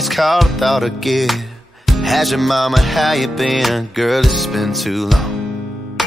last call I thought I'd get. How's your mama, how you been? Girl, it's been too long.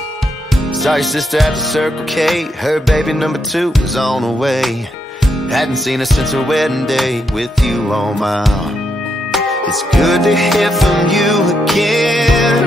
Saw your sister at the Circle K. Her baby number two was on the way. Hadn't seen her since her wedding day with you on my arm. It's good to hear from you again.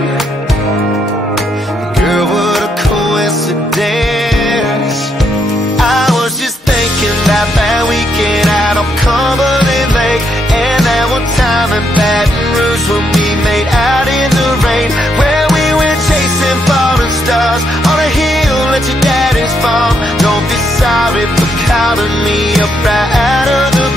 Girl, what a coincidence. I was just thinking about that weekend out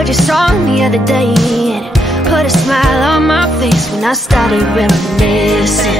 heard your song the other day. And put a smile on my face when I started reminiscing.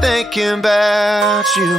thinking about you.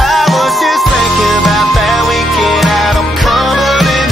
I was just thinking about that weekend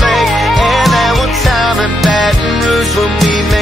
Lake, and that one time in Baton Rouge when we.